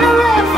wanna live